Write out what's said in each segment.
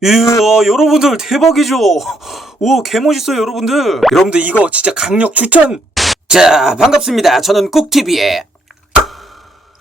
이야 여러분들 대박이죠? 오 개멋있어요 여러분들. 여러분들 이거 진짜 강력 추천. 자 반갑습니다. 저는 꾹TV의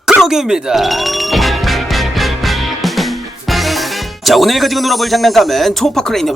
꾹입니다. 자 오늘 가지고 놀아볼 장난감은 초파 크레인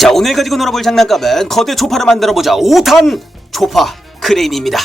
자 오늘 가지고 놀아볼 장난감은 거대 초파를 만들어보자. 5탄 초파 크레인입니다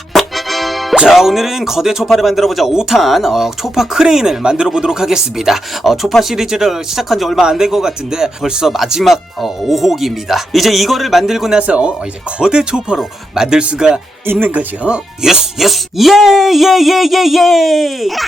자 오늘은 거대 초파를 만들어보자. 5탄 어, 초파 크레인을 만들어 보도록 하겠습니다. 어, 초파 시리즈를 시작한 지 얼마 안 된 것 같은데 벌써 마지막 어, 5호기입니다. 이제 이거를 만들고 나서 어, 이제 거대 초파로 만들 수가 있는 거죠. 예스 예스 예예예예예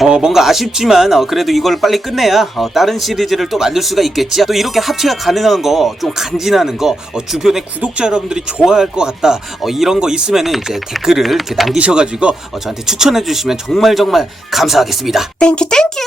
어 뭔가 아쉽지만 어, 그래도 이걸 빨리 끝내야 어, 다른 시리즈를 또 만들 수가 있겠지. 또 이렇게 합체가 가능한 거 좀 간지나는 거 어, 주변에 구독자 여러분들이 좋아할 것 같다. 어, 이런 거 있으면은 이제 댓글을 이렇게 남기셔가지고 어, 저한테 추천해 주시면 정말 정말 감사하겠습니다 땡큐 땡큐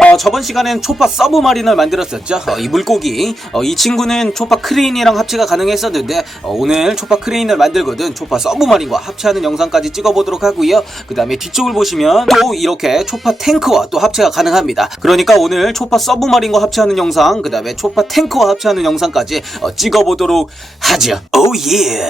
어, 저번 시간엔 초파 서브마린을 만들었었죠. 어, 이 물고기. 어, 이 친구는 초파 크레인이랑 합체가 가능했었는데 어, 오늘 초파 크레인을 만들거든 초파 서브 마린과 합체하는 영상까지 찍어보도록 하고요. 그 다음에 뒤쪽을 보시면 또 이렇게 초파 탱크와 또 합체가 가능합니다. 그러니까 오늘 초파 서브 마린과 합체하는 영상, 그 다음에 초파 탱크와 합체하는 영상까지 어, 찍어보도록 하죠. 오 예.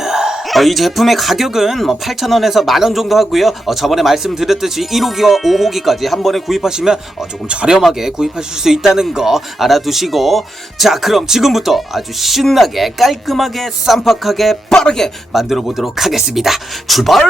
어, 이 제품의 가격은 뭐 8,000원에서 만 원 정도 하고요. 어, 저 번에 말씀드렸듯이 1호기와 5호기까지 한 번에 구입하시면 어, 조금 저렴하게 구입하실 수 있다는 거 알아두시고 자 그럼 지금부터 아주 신나게 깔끔하게 쌈박하게 빠르게 만들어 보도록 하겠습니다. 출발!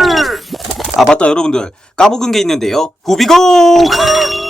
아 맞다 여러분들 까먹은 게 있는데요. 후비고!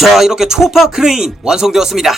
자 이렇게 초파 크레인 완성되었습니다.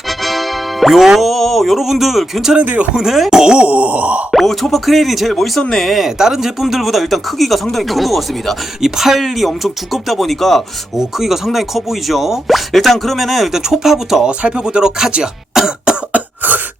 요 여러분들 괜찮은데요 오늘? 오, 오 초파 크레인이 제일 멋있었네. 다른 제품들보다 일단 크기가 상당히 큰 것 같습니다. 이 팔이 엄청 두껍다 보니까 오 크기가 상당히 커 보이죠? 일단 그러면은 일단 초파부터 살펴보도록 하죠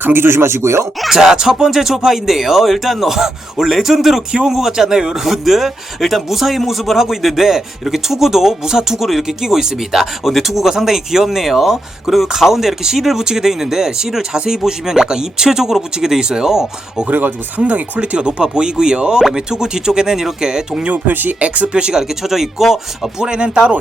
감기 조심하시고요. 자, 첫 번째 초파인데요. 일단 어, 어, 레전드로 귀여운 것 같지 않나요, 여러분들? 일단 무사의 모습을 하고 있는데 이렇게 투구도 무사 투구를 이렇게 끼고 있습니다. 어, 근데 투구가 상당히 귀엽네요. 그리고 가운데 이렇게 C를 붙이게 돼 있는데 C를 자세히 보시면 약간 입체적으로 붙이게 돼 있어요. 어, 그래가지고 상당히 퀄리티가 높아 보이고요. 그다음에 투구 뒤쪽에는 이렇게 동료 표시 X 표시가 이렇게 쳐져 있고 어, 뿔에는 따로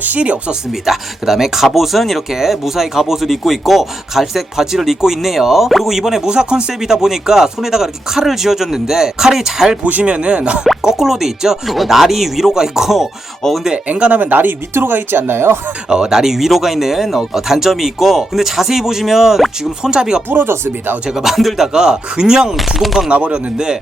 C이 없었습니다. 그다음에 갑옷은 이렇게 무사히 갑옷을 입고 있고 갈색 바지를 입고 있네요. 그리고 이번 에 무사 컨셉이다 보니까 손에다가 이렇게 칼을 쥐어줬는데 칼이 잘 보시면은 거꾸로 돼 있죠. 어, 날이 위로 가 있고 어 근데 엔간하면 날이 밑으로 가 있지 않나요? 어 날이 위로 가 있는 어, 어, 단점이 있고 근데 자세히 보시면 지금 손잡이가 부러졌습니다. 어, 제가 만들다가 그냥 주동강 나버렸는데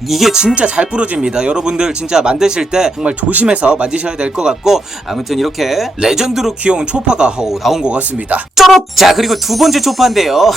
이게 진짜 잘 부러집니다. 여러분들 진짜 만드실 때 정말 조심해서 만드셔야 될 것 같고 아무튼 이렇게 레전드로 귀여운 초파가 어, 나온 것 같습니다. 쩌럽! 자 그리고 두 번째 초파인데요.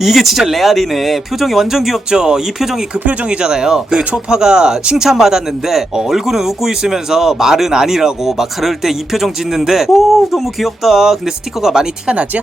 이게 진짜 레알 이네. 표정이 완전 귀엽죠. 이 표정이 그 표정이잖아요. 그 초파가 칭찬받았는데 어, 얼굴은 웃고 있으면서 말은 아니라고 막 그럴 때이 표정 짓는데 오 너무 귀엽다. 근데 스티커가 많이 티가 나지?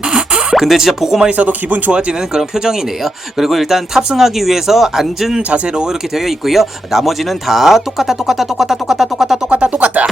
근데 진짜 보고만 있어도 기분 좋아지는 그런 표정이네요. 그리고 일단 탑승하기 위해서 앉은 자세로 이렇게 되어 있고요. 나머지는 다 똑같다 똑같다 똑같다 똑같다 똑같다 똑같다 똑같다.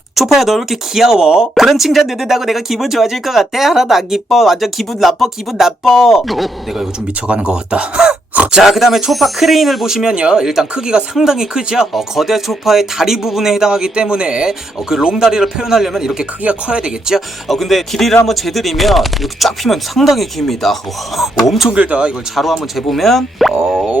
초파야 너 왜 이렇게 귀여워? 그런 칭찬 듣는다고 내가 기분 좋아질 것 같아? 하나도 안 기뻐. 완전 기분 나빠 기분 나빠. 내가 이거 좀 미쳐가는 것 같다. 자, 그 다음에 초파 크레인을 보시면요. 일단 크기가 상당히 크죠. 어, 거대 초파의 다리 부분에 해당하기 때문에 어, 그 롱다리를 표현하려면 이렇게 크기가 커야 되겠죠. 어, 근데 길이를 한번 재드리면 이렇게 쫙 피면 상당히 깁니다. 와, 엄청 길다. 이걸 자로 한번 재보면 어,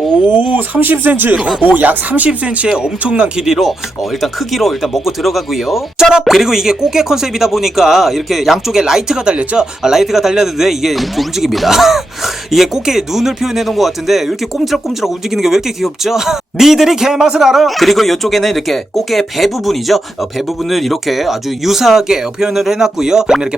오, 30cm. 오, 약 30cm의 엄청난 길이로 어, 일단 크기로 일단 먹고 들어가고요. 짜랍! 그리고 이게 꽃게 컨셉이다 보니까 이렇게 양쪽에 라이트가 달렸죠. 아, 라이트가 달렸는데 이게 이렇게 움직입니다. 이게 꽃게의 눈을 표현해 놓은 것 같은데 이렇게 꼼지락꼼지락 움직이는 게 왜 이렇게 귀엽죠? 니들이 개맛을 알아? 그리고 이쪽에는 이렇게 꽃게의 배 부분이죠. 어, 배 부분을 이렇게 아주 유사하게 표현을 해놨고요. 그다음에 이렇게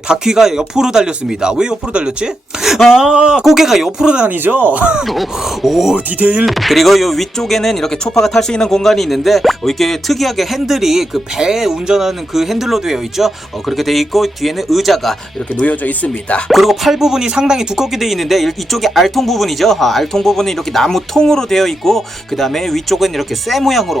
바퀴가 옆으로 달렸습니다. 왜 옆으로 달렸지? 아, 꽃게가 옆으로 다니죠. 오, 디테일. 그리고 요요 위쪽에는 이렇게 초파가 탈 수 있는 공간이 있는데 어, 이게 특이하게 핸들이 그 배 운전하는 그 핸들로 되어 있죠. 어, 그렇게 되어 있고 뒤에는 의자가 이렇게 놓여져 있습니다. 그리고 팔 부분이 상당히 두껍게 되어 있는데 이- 이쪽에 알통 부분이죠. 아, 알통 부분은 이렇게 나무 통으로 되어 있고 그 다음에 위쪽은 이렇게 쇠 모양으로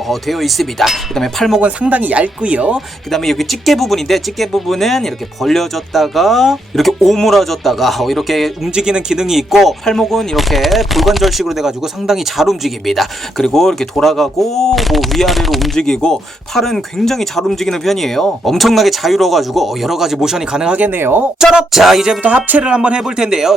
어, 되어 있습니다. 그 다음에 팔목은 상당히 얇고요. 그 다음에 여기 집게 부분인데 집게 부분은 이렇게 벌려졌다가 이렇게 오므라졌다가 어, 이렇게 움직이는 기능이 있고 팔목은 이렇게 불관절식으로 돼가지고 상당히 잘 움직입니다. 그리고 이렇게 돌아가고 뭐 위아래로 움직이고 팔은 굉장히 잘 움직이는 편이에요. 엄청나게 자유로워가지고 어, 여러 가지 모션이 가능하겠네요. 짜랍! 자 이제부터 합체를 한번 해볼 텐데요.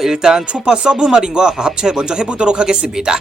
일단 초파 서브 마린과 합체 먼저 해보도록 하겠습니다.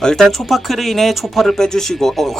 어, 일단 초파 크레인에 초파를 빼주시고 어,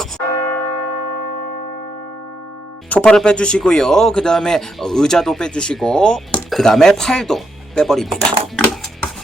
초파를 빼주시고요. 그 다음에 의자도 빼주시고 그 다음에 팔도 빼버립니다.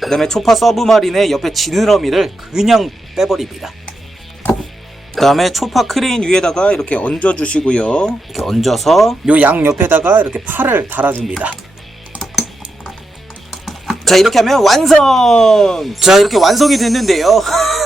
그 다음에 초파 서브마린의 옆에 지느러미를 그냥 빼버립니다. 그 다음에 초파 크레인 위에다가 이렇게 얹어주시고요. 이렇게 얹어서 요 양 옆에다가 이렇게 팔을 달아줍니다. 자 이렇게 하면 완성! 자 이렇게 완성이 됐는데요.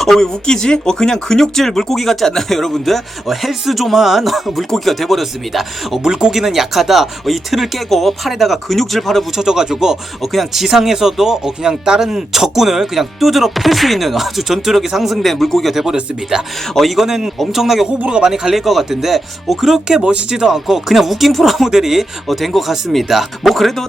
어 왜 웃기지? 어 그냥 근육질 물고기 같지 않나요 여러분들? 어 헬스조만 물고기가 돼버렸습니다. 어 물고기는 약하다. 어, 이 틀을 깨고 팔에다가 근육질 팔을 붙여줘가지고 어 그냥 지상에서도 어 그냥 다른 적군을 그냥 두드러 팰 수 있는 아주 전투력이 상승된 물고기가 돼버렸습니다. 어 이거는 엄청나게 호불호가 많이 갈릴 것 같은데 어 그렇게 멋있지도 않고 그냥 웃긴 프라모델이 어, 된것 같습니다. 뭐 그래도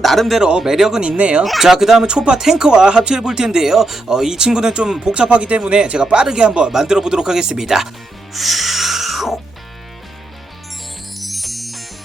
나름대로 매력은 있네요. 자 그 다음에 초파 탱크와 합체해 볼 텐데요. 어, 이 친구는 좀 복잡하기 때문에 제가 빠르게 한번 만들어 보도록 하겠습니다.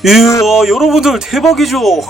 이야 여러분들 대박이죠?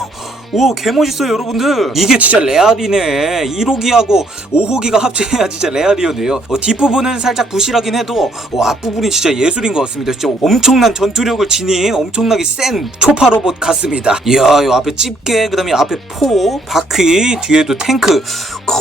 오 개멋있어요 여러분들. 이게 진짜 레알이네. 1호기하고 5호기가 합체해야 진짜 레알이었네요. 어, 뒷부분은 살짝 부실하긴 해도 어, 앞부분이 진짜 예술인 것 같습니다. 진짜 엄청난 전투력을 지닌 엄청나게 센 초파 로봇 같습니다. 이야 요 앞에 집게 그 다음에 앞에 포 바퀴 뒤에도 탱크. 크,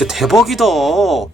진짜 대박이다.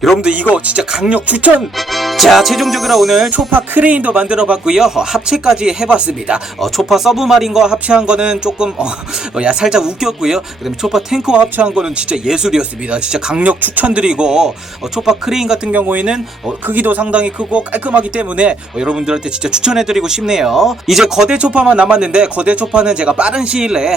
여러분들 이거 진짜 강력 추천 자 최종적으로 오늘 초파 크레인도 만들어 봤고요. 어, 합체까지 해봤습니다. 어, 초파 서브마린과 합체한 거는 조금 어, 어, 야 살짝 웃겼고요. 그 다음에 초파 탱크와 합체한 거는 진짜 예술이었습니다. 진짜 강력 추천드리고 어, 초파 크레인 같은 경우에는 어, 크기도 상당히 크고 깔끔하기 때문에 어, 여러분들한테 진짜 추천해드리고 싶네요. 이제 거대 초파만 남았는데 거대 초파는 제가 빠른 시일 내에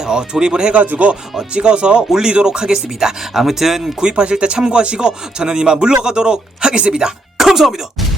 어, 조립을 해가지고 어, 찍어서 올리도록 하겠습니다. 아무튼 구입하실 때 참고하시고 저는 이만 물러가도록 하겠습니다. 감사합니다